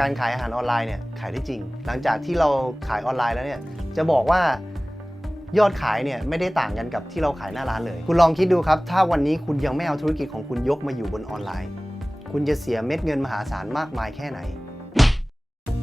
การขายอาหารออนไลน์เนี่ยขายได้จริง หลังจากที่เราขายออนไลน์แล้วเนี่ยจะบอกว่ายอดขายเนี่ยไม่ได้ต่างกันกับที่เราขายหน้าร้านเลย คุณลองคิดดูครับ ถ้าวันนี้คุณยังไม่เอาธุรกิจของคุณยกมาอยู่บนออนไลน์ คุณจะเสียเม็ดเงินมหาศาลมากมายแค่ไหน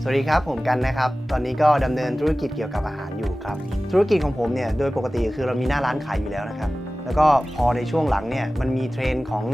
สวัสดีครับผมกันนะครับ ตอนนี้ก็ดำเนินธุรกิจเกี่ยวกับอาหารอยู่ครับ ธุรกิจของผมเนี่ยโดยปกติคือเรามีหน้าร้านขายอยู่แล้วนะครับ แล้วก็พอในช่วงหลังเนี่ยมันมีเทรนด์ของ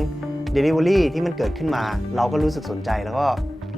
Delivery ที่มันเกิดขึ้นมา เราก็รู้สึกสนใจแล้วก็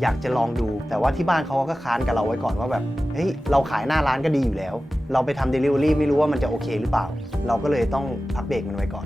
อยากจะลองดู แต่ว่าที่บ้านเขาก็ค้านกับเราไว้ก่อนว่าแบบเฮ้ยเราขายหน้าร้านก็ดีอยู่แล้ว เราไปทำ Delivery ไม่รู้ว่ามันจะโอเคหรือเปล่า เราก็เลยต้องพักเบรกมันไว้ก่อน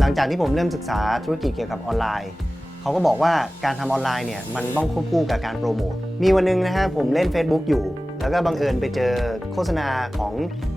หลังจากที่ผมเริ่มศึกษาธุรกิจเกี่ยวกับออนไลน์เขาก็บอกว่าการทำออนไลน์เนี่ยมันต้องควบคู่กับการโปรโมท มีวันหนึงนะฮะผมเล่น Facebook อยู่ แล้วก็บังเอิญไปเจอโฆษณาของ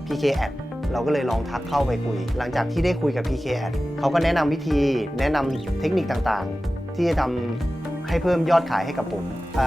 PK Ad เราก็เลยลองทักเข้าไปคุย หลังจากที่ได้คุยกับ PK Ad เขาก็แนะนำวิธีแนะนำเทคนิคต่างๆ ที่จะทำให้เพิ่มยอดขายให้กับผม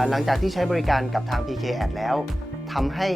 หลังจากที่ใช้บริการกับทาง PK Ad แล้วทำให้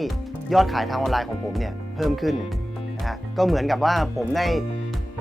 ยอดขายทางออนไลน์ของผมเนี่ยเพิ่มขึ้นนะฮะก็เหมือนกับว่าผมได้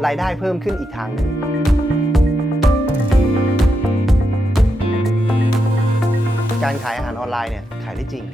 รายได้เพิ่มขึ้นอีกทางหนึ่งการขายอาหารออนไลน์เนี่ยขายได้จริง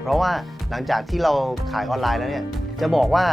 เพราะว่าหลังจากที่เราขายออนไลน์แล้วเนี่ยจะบอกว่า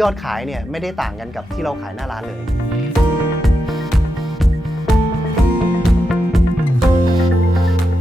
ยอดขายเนี่ยไม่ได้ต่างกันกับที่เราขายหน้าร้านเลย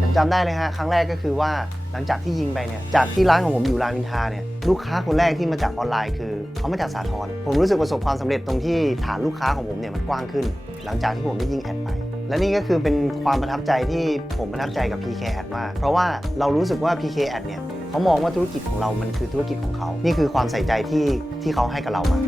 ผมจำได้เลยฮะครั้งแรกก็คือว่าหลังจากที่ยิงไปเนี่ยจากที่ร้านของผมอยู่รามอินทราเนี่ยลูกค้าคนแรกที่มาจากออนไลน์คือเขามาจากสาทรผมรู้สึกประสบความสำเร็จตรงที่ฐานลูกค้าของผมเนี่ยมันกว้างขึ้น หลังจากที่ผมได้ยิงแอดไป และนี่ก็คือเป็นความประทับใจที่ผมประทับใจกับ PK Ad มาก เพราะว่าเรารู้สึกว่า PK Ad เนี่ยเขามองว่าธุรกิจของเรา มันคือธุรกิจของเขา นี่คือความใส่ใจที่ที่เขาให้กับเรามา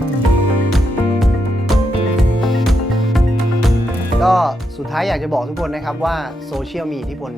ก็สุดท้ายอยากจะบอกทุกคนนะครับว่าโซเชียลมีอิทธิพล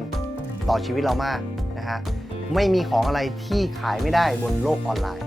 ต่อชีวิตเรามากนะฮะ ไม่มีของอะไรที่ขายไม่ได้บนโลกออนไลน์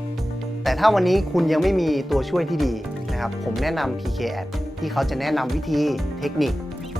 แต่ถ้าวันนี้คุณยังไม่มีตัวช่วยที่ดีนะครับ ผมแนะนำ PK Ad ที่เขาจะแนะนำวิธีเทคนิค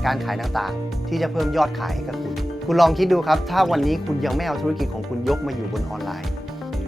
การขายต่างๆ ที่จะเพิ่มยอดขายให้กับคุณ คุณลองคิดดูครับ ถ้าวันนี้คุณยังไม่เอาธุรกิจของคุณยกมาอยู่บนออนไลน์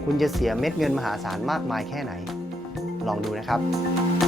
คุณจะเสียเม็ดเงินมหาศาลมากมายแค่ไหน ลองดูนะครับ